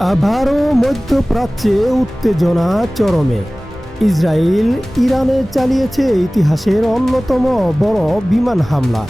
আবারও মধ্যপ্রাচ্যে উত্তেজনা চরমে। ইসরায়েল ইরানে চালিয়েছে ইতিহাসের অন্যতম বড় বিমান হামলা।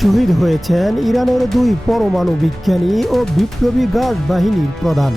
শহীদ হয়েছেন ইরানের দুই পরমাণু বিজ্ঞানী ও বিপ্লবী গার্ড বাহিনীর প্রধান।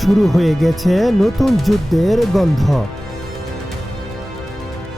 শুরু হয়ে গেছে নতুন যুদ্ধের গন্ধ।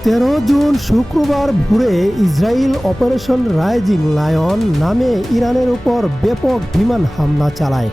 তেরো জুন শুক্রবার ভোরে ইসরায়েল অপারেশন রাইজিং লায়ন নামে ইরানের উপর ব্যাপক বিমান হামলা চালায়।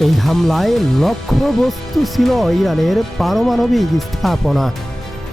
এই হামলায় লক্ষ্যবস্তু ছিল ইরানের পারমাণবিক স্থাপনা,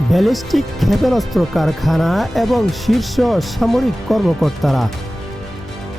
ব্যালিস্টিক ক্ষেপণাস্ত্র কারখানা এবং শীর্ষ সামরিক কর্মকর্তারা।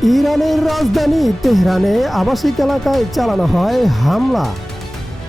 ইরানের রাজধানী তেহরানে আবাসিক এলাকায় চালানো হয় হামলা।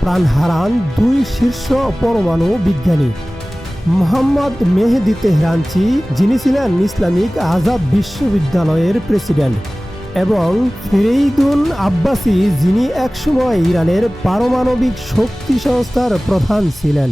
প্রাণ হারান দুই শীর্ষ পরমাণু বিজ্ঞানী। মোহাম্মদ মেহেদি তেহরানচি, যিনি ছিলেন ইসলামিক আজাদ বিশ্ববিদ্যালয়ের প্রেসিডেন্ট। এবং ফেরেইদুন আব্বাসি, যিনি একসময় ইরানের পারমাণবিক শক্তি সংস্থার প্রধান ছিলেন।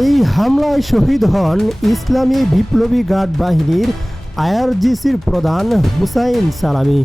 এই হামলায় শহীদ হন ইসলামী বিপ্লবী গার্ড বাহিনীর আইআরজিসির প্রধান হুসাইন সালামি।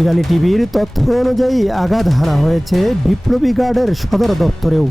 ইরানি টিভির তথ্য অনুযায়ী আঘাত হানা হয়েছে বিপ্লবী গার্ডের সদর দপ্তরেও।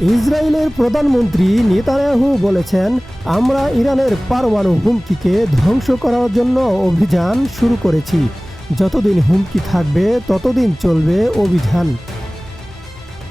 ইসরায়েলের প্রধানমন্ত্রী নেতানিয়াহু বলেছেন, আমরা ইরানের পারমাণু হুমকিকে ধ্বংস করার জন্য অভিযান শুরু করেছি। যতদিন হুমকি থাকবে, ততদিন চলবে অভিযান।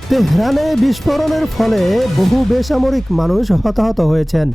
তেহরানে বিস্ফোরণের ফলে বহু বেসামরিক মানুষ হতাহত হয়েছেন।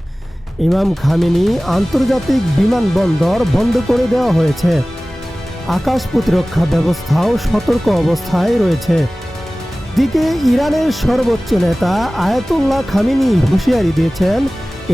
ইমাম খামিনি আন্তর্জাতিক বিমানবন্দর বন্ধ করে দেওয়া হয়েছে। আকাশ প্রতিরক্ষা ব্যবস্থাও সতর্ক অবস্থায় রয়েছে। দিকে ইরানের সর্বোচ্চ নেতা আয়াতুল্লাহ খামিনি হুঁশিয়ারি দিয়েছেন,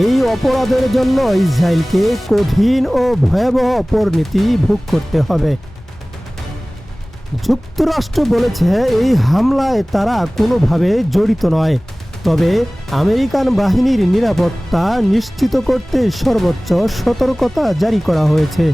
এই অপরাধের জন্য ইসরায়েলকে কঠিন ও ভয়াবহ পরিণতি ভোগ করতে হবে। যুক্তরাষ্ট্র বলেছে, এই হামলায় তারা কোনোভাবে জড়িত নয়, তবে আমেরিকান বাহিনীর নিরাপত্তা নিশ্চিত করতে সর্বোচ্চ সতর্কতা জারি করা হয়েছে।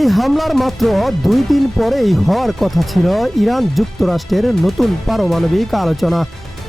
এই হামলার মাত্র দুই দিন পরেই হওয়ার কথা ছিল ইরান যুক্তরাষ্ট্রের নতুন পারমাণবিক আলোচনা।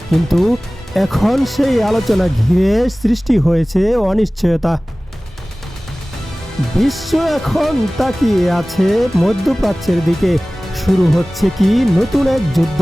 কিন্তু এখন সেই আলোচনা ঘিরে সৃষ্টি হয়েছে অনিশ্চয়তা। বিশ্ব এখন তাকিয়ে আছে মধ্যপ্রাচ্যের দিকে। শুরু হচ্ছে কি নতুন এক যুদ্ধ?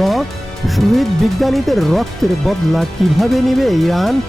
শহীদ বিজ্ঞানীদের রক্তের বদলা কীভাবে নিবে ইরান?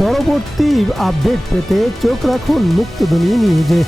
পরবর্তী আপডেট পেতে চোখ রাখুন মুক্তধ্বনি নিউজে।